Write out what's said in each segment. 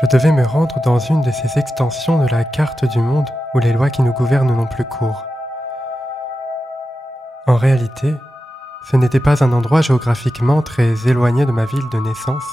Je devais me rendre dans une de ces extensions de la carte du monde où les lois qui nous gouvernent n'ont plus cours. En réalité, ce n'était pas un endroit géographiquement très éloigné de ma ville de naissance.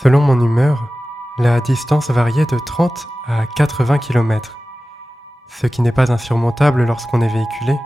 Selon mon humeur, la distance variait de 30 à 80 km, ce qui n'est pas insurmontable lorsqu'on est véhiculé.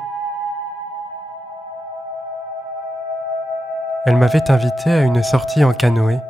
Elle m'avait invité à une sortie en canoë,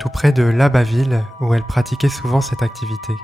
tout près de Labaville, où elle pratiquait souvent cette activité.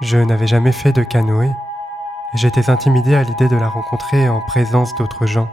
Je n'avais jamais fait de canoë, et j'étais intimidé à l'idée de la rencontrer en présence d'autres gens.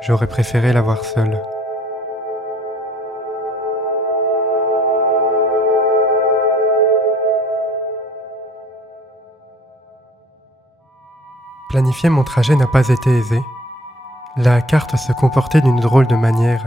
J'aurais préféré la voir seule. Planifier mon trajet n'a pas été aisé. La carte se comportait d'une drôle de manière.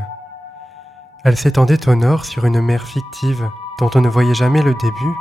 Elle s'étendait au nord sur une mer fictive dont on ne voyait jamais le début,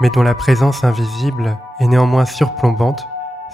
mais dont la présence invisible et néanmoins surplombante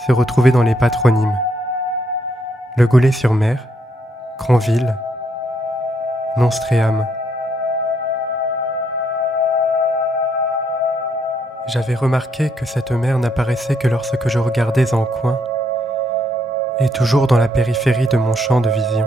se retrouvait dans les patronymes. Le Goulet-sur-Mer, Cronville, Nonstréam. J'avais remarqué que cette mer n'apparaissait que lorsque je regardais en coin et toujours dans la périphérie de mon champ de vision.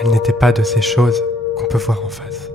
Elle n'était pas de ces choses qu'on peut voir en face.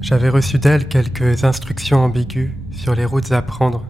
J'avais reçu d'elle quelques instructions ambiguës sur les routes à prendre,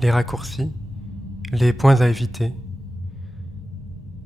les raccourcis, les points à éviter.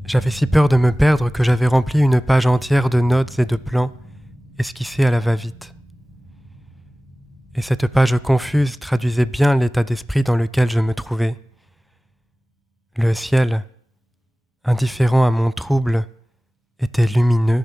J'avais si peur de me perdre que j'avais rempli une page entière de notes et de plans esquissés à la va-vite. Et cette page confuse traduisait bien l'état d'esprit dans lequel je me trouvais. Le ciel, indifférent à mon trouble, était lumineux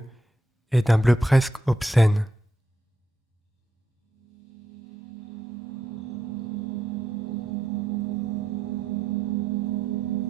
et d'un bleu presque obscène.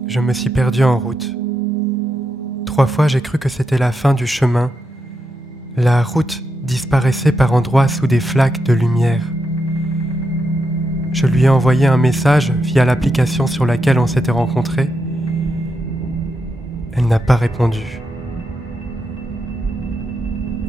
Je me suis perdu en route. Trois fois j'ai cru que c'était la fin du chemin. La route disparaissait par endroits sous des flaques de lumière. Je lui ai envoyé un message via l'application sur laquelle on s'était rencontrés. Elle n'a pas répondu.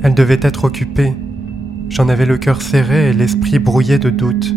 Elle devait être occupée. J'en avais le cœur serré et l'esprit brouillé de doutes.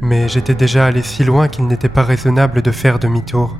Mais j'étais déjà allé si loin qu'il n'était pas raisonnable de faire demi-tour.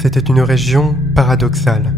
C'était une région paradoxale.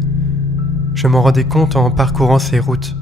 Je m'en rendais compte en parcourant ces routes.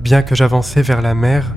Bien que j'avançais vers la mer,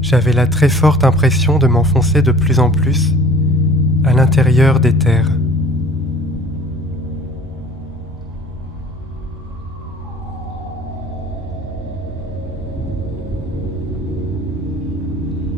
j'avais la très forte impression de m'enfoncer de plus en plus à l'intérieur des terres.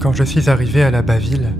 Quand je suis arrivé à la Baville,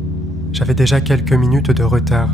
j'avais déjà quelques minutes de retard.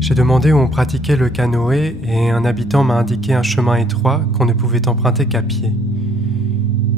J'ai demandé où on pratiquait le canoë et un habitant m'a indiqué un chemin étroit qu'on ne pouvait emprunter qu'à pied.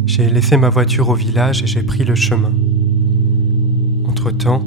J'ai laissé ma voiture au village et j'ai pris le chemin. Entre-temps,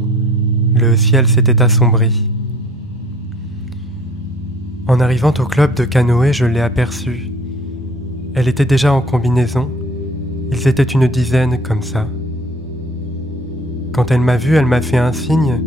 le ciel s'était assombri. En arrivant au club de canoë, je l'ai aperçue. Elle était déjà en combinaison. Ils étaient une dizaine comme ça. Quand elle m'a vu, elle m'a fait un signe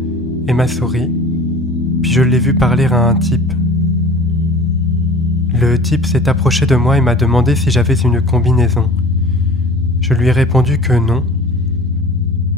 et m'a souri je l'ai vu parler à un type. Le type s'est approché de moi et m'a demandé si j'avais une combinaison. Je lui ai répondu que non.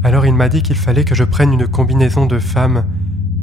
Alors il m'a dit qu'il fallait que je prenne une combinaison de femme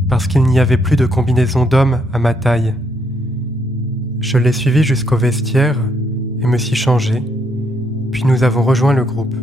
parce qu'il n'y avait plus de combinaison d'homme à ma taille. Je l'ai suivi jusqu'au vestiaire et me suis changé, puis nous avons rejoint le groupe.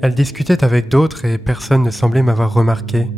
Elle discutait avec d'autres et personne ne semblait m'avoir remarqué.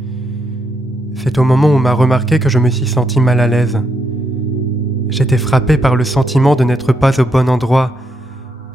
C'est au moment où m'a remarqué que je me suis senti mal à l'aise. J'étais frappé par le sentiment de n'être pas au bon endroit,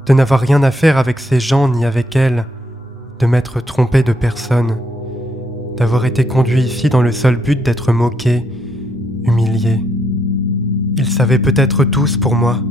de n'avoir rien à faire avec ces gens ni avec elles, de m'être trompé de personne, d'avoir été conduit ici dans le seul but d'être moqué, humilié. Ils savaient peut-être tous pour moi.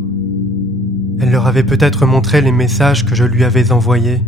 Elle leur avait peut-être montré les messages que je lui avais envoyés.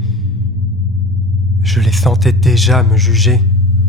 Je les sentais déjà me juger.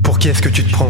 Pour qui est-ce que tu te prends?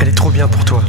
Elle est trop bien pour toi.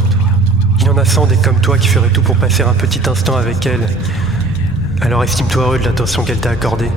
Il en a cent des comme toi qui feraient tout pour passer un petit instant avec elle. Alors estime-toi heureux de l'attention qu'elle t'a accordée.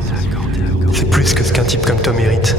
C'est plus que ce qu'un type comme toi mérite.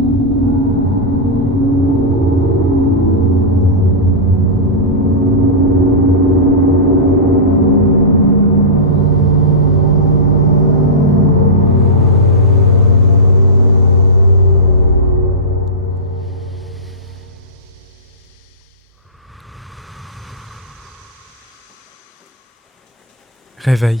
Réveil.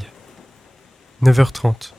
9h30.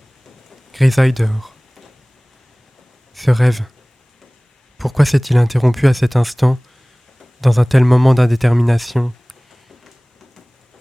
Grisaille dehors. Ce rêve. Pourquoi s'est-il interrompu à cet instant, dans un tel moment d'indétermination?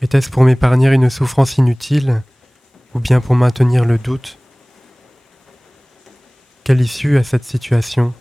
Était-ce pour m'épargner une souffrance inutile, ou bien pour maintenir le doute? Quelle issue à cette situation?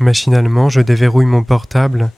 Machinalement, je déverrouille mon portable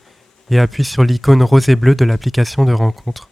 et appuie sur l'icône rose et bleue de l'application de rencontre.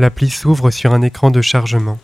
L'appli s'ouvre sur un écran de chargement.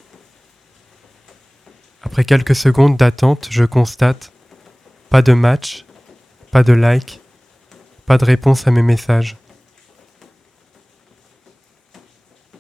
Après quelques secondes d'attente, je constate pas de match, pas de like, pas de réponse à mes messages.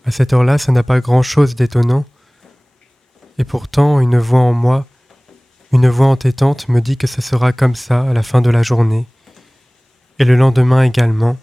À cette heure-là, ça n'a pas grand-chose d'étonnant, et pourtant une voix en moi, une voix entêtante me dit que ce sera comme ça à la fin de la journée, et le lendemain également,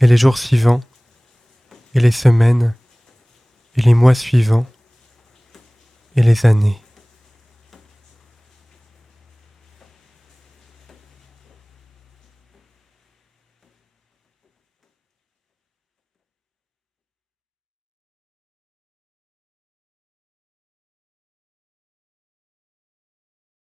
et les jours suivants, et les semaines, et les mois suivants, et les années.